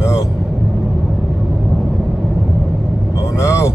no. Oh no.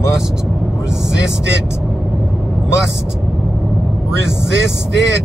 Must resist it. Must resist it.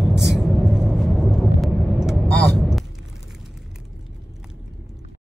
Oh.